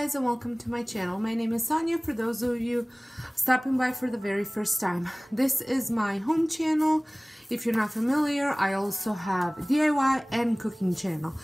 guys and welcome to my channel. My name is Sonja for those of you stopping by for the very first time. This is my home channel. If you're not familiar, I also have DIY and cooking channel.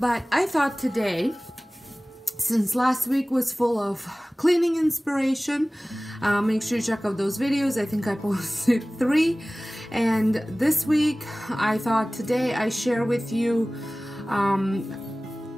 But I thought today, since last week was full of cleaning inspiration, uh, make sure you check out those videos. I think I posted three. And this week, I thought today I share with you um,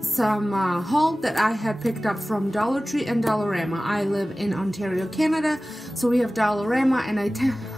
some uh, haul that I had picked up from Dollar Tree and Dollarama. I live in Ontario, Canada, so we have Dollarama, and I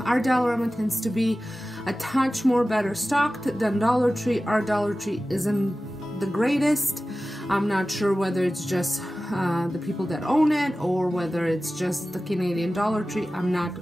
our Dollarama tends to be a touch more better stocked than Dollar Tree. Our Dollar Tree isn't the greatest. I'm not sure whether it's just uh, the people that own it or whether it's just the Canadian Dollar Tree. I'm not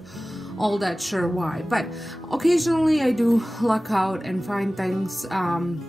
all that sure why, but occasionally I do luck out and find things um,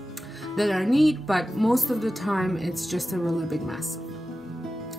that are neat, but most of the time it's just a really big mess.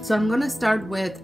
So I'm gonna start with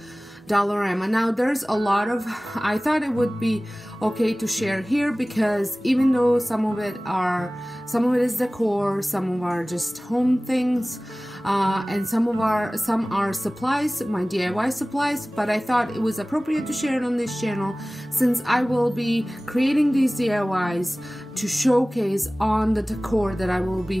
Dollarama. Now there's a lot of, I thought it would be okay to share here because even though some of it are, some of it is decor, some of are just home things, uh, and some of our some are supplies my DIY supplies but I thought it was appropriate to share it on this channel since I will be creating these DIYs to showcase on the decor that I will be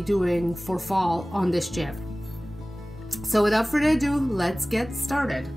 doing for fall on this channel so without further ado let's get started.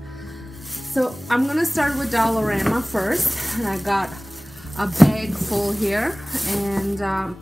So I'm gonna start with Dollarama first. And I got a bag full here and um,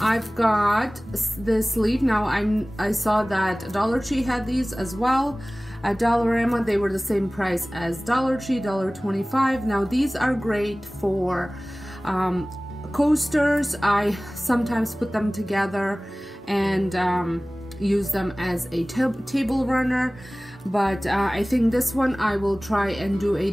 I've got this sleeve now I, I saw that Dollar Tree had these as well. At Dollarama they were the same price as Dollar Tree dollar 25 now these are great for um, coasters. I sometimes put them together and um, use them as a table runner. But uh, I think this one I will try and do a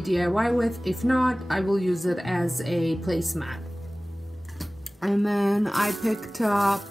DIY with. If not I will use it as a placemat and then I picked up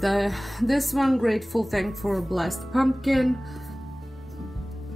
the this one grateful thankful blessed pumpkin.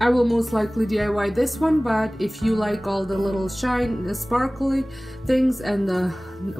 I will most likely DIY this one but if you like all the little shine the sparkly things and the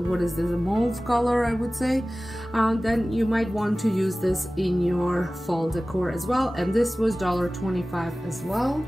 what is this a mauve color I would say uh, then you might want to use this in your fall decor as well. And this was $1.25 as well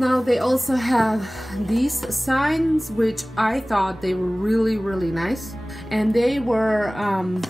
now they also have these signs which I thought they were really really nice. And they were um,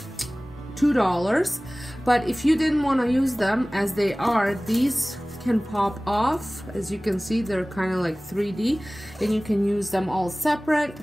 two dollars. But if you didn't want to use them as they are these can pop off. As you can see they're kind of like 3D and you can use them all separate.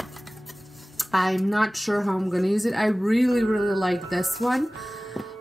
I'm not sure how I'm gonna use it. I really really like this one.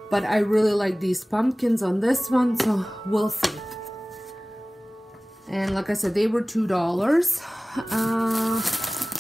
But I really like these pumpkins on this one so we'll see and like I said they were two dollars. Uh,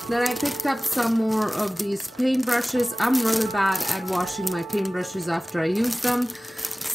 then I picked up some more of these paintbrushes. I'm really bad at washing my paintbrushes after I use them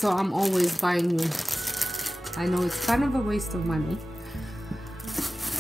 so I'm always buying new. I know it's kind of a waste of money.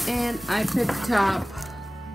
And I picked up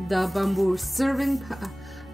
the bamboo serving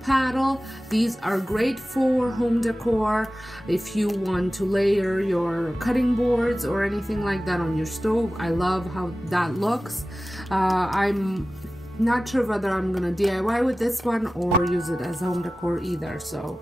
paddle. These are great for home decor if you want to layer your cutting boards or anything like that on your stove. I love how that looks. Uh, I'm not sure whether I'm gonna DIY with this one or use it as home decor either so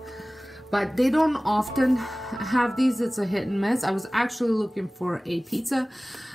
but they don't often have these. It's a hit and miss. I was actually looking for a pizza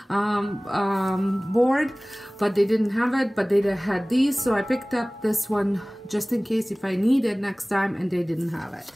um, um, board but they didn't have it but they had these. So I picked up this one just in case if I need it next time and they didn't have it.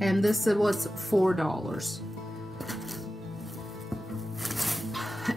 And this was four dollars.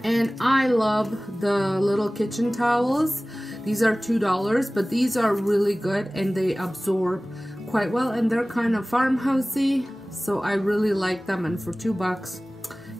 And I love the little kitchen towels. These are two dollars but these are really good and they absorb quite well and they're kind of farmhousey so I really like them and for two bucks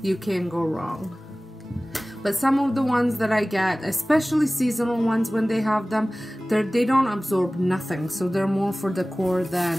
you can't go wrong. But some of the ones that I get especially seasonal ones when they have them they they don't absorb nothing so they're more for decor than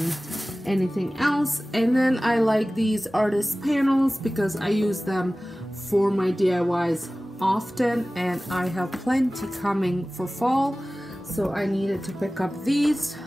anything else. And then I like these artist panels because I use them for my DIYs often and I have plenty coming for fall so I needed to pick up these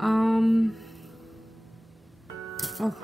um, oh,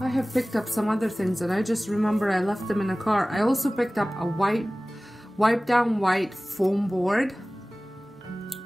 I have picked up some other things and I just remember I left them in the car. I also picked up a white, wipe down white foam board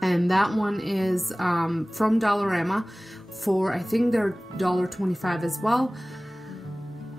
and that one is um, from Dollarama for I think they're $1.25 as well.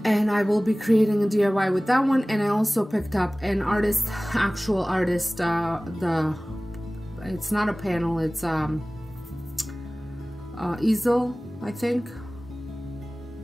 and I will be creating a DIY with that one and I also picked up an artist actual artist uh, the it's not a panel it's um uh, easel I think.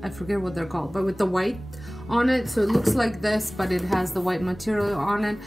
I forget what they're called but with the white on it. So it looks like this but it has the white material on it.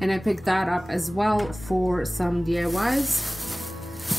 And I picked that up as well for some DIYs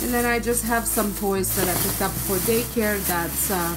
and then I just have some toys that I picked up for daycare that's uh,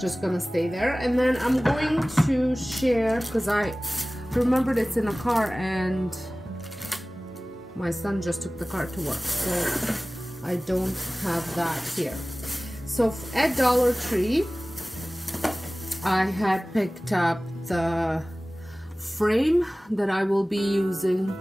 just gonna stay there. And then I'm going to share because I remembered it's in a car and my son just took the car to work. So I don't have that here. So at Dollar Tree I had picked up the frame that I will be using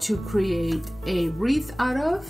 to create a wreath out of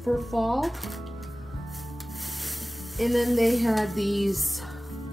for fall. And then they had these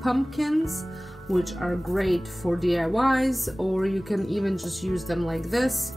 pumpkins which are great for DIYs or you can even just use them like this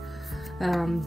um,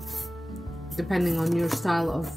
depending on your style of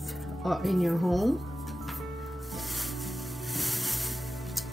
uh, in your home.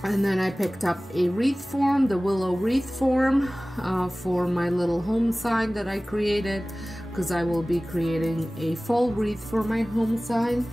And then I picked up a wreath form the willow wreath form uh, for my little home sign that I created because I will be creating a fall wreath for my home sign.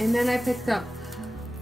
And then I picked up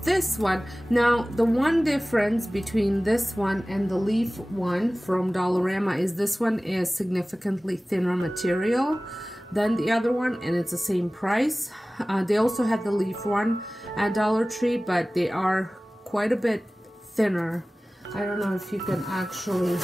this one. Now the one difference between this one and the leaf one from Dollarama is this one is significantly thinner material than the other one and it's the same price. Uh, they also had the leaf one at Dollar Tree but they are quite a bit thinner. I don't know if you can actually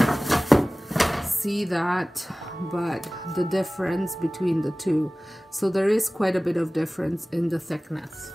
see that but the difference between the two. So there is quite a bit of difference in the thickness.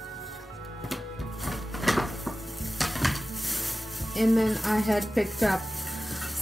And then I had picked up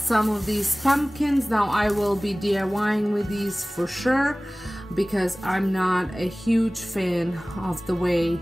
some of these pumpkins. Now I will be DIYing with these for sure because I'm not a huge fan of the way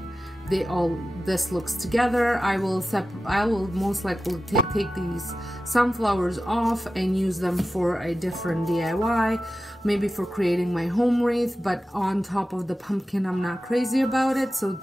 they all this looks together. I will I will most likely take these sunflowers off and use them for a different DIY maybe for creating my home wreath but on top of the pumpkin I'm not crazy about it. So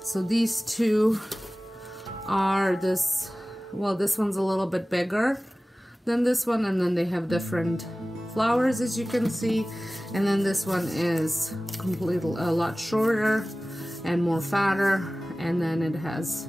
so these two are this well this one's a little bit bigger than this one and then they have different flowers as you can see. And then this one is completely a lot shorter and more fatter. And then it has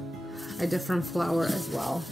a different flower as well.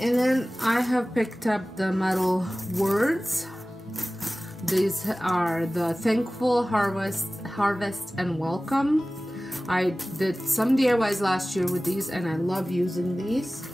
And then I have picked up the metal words. These are the thankful harvest harvest and welcome. I did some DIYs last year with these and I love using these.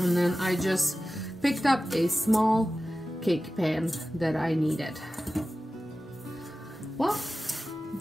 And then I just picked up a small cake pan that I needed. Well,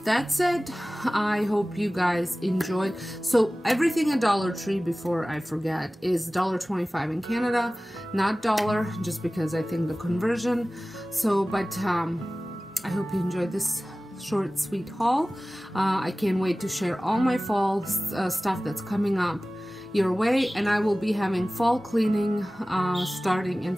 that's it. I hope you guys enjoyed. So everything at Dollar Tree, before I forget, is $1.25 in Canada, not dollar, just because I think the conversion. So, but um, I hope you enjoyed this short sweet haul uh, I can't wait to share all my fall uh, stuff that's coming up your way and I will be having fall cleaning uh, starting in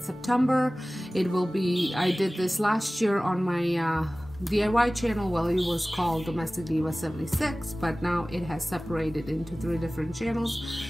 September. It will be I did this last year on my uh, DIY channel. Well it was called Domestic Diva 76 but now it has separated into three different channels.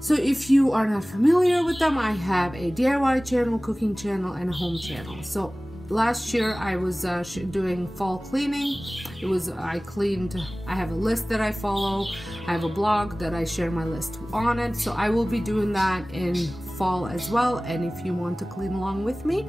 So if you are not familiar with them I have a DIY channel cooking channel and a home channel. So last year I was uh, doing fall cleaning. It was I cleaned I have a list that I follow. I have a blog that I share my list on it. So I will be doing that in fall as well. And if you want to clean along with me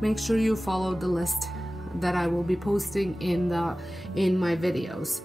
make sure you follow the list that I will be posting in the in my videos.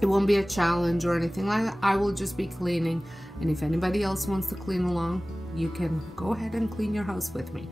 It won't be a challenge or anything like that. I will just be cleaning. And if anybody else wants to clean along you can go ahead and clean your house with me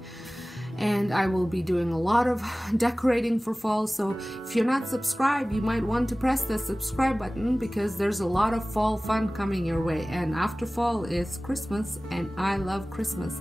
and I will be doing a lot of decorating for fall so if you're not subscribed you might want to press the subscribe button because there's a lot of fall fun coming your way. And after fall is Christmas and I love Christmas.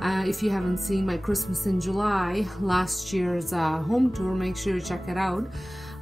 Uh, if you haven't seen my Christmas in July last year's uh, home tour make sure you check it out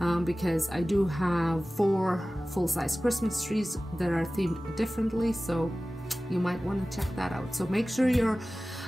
um, because I do have four full-size Christmas trees that are themed differently so you might want to check that out. So make sure you're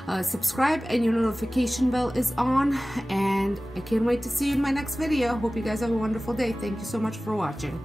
uh, subscribe and your notification bell is on. And I can't wait to see you in my next video. Hope you guys have a wonderful day. Thank you so much for watching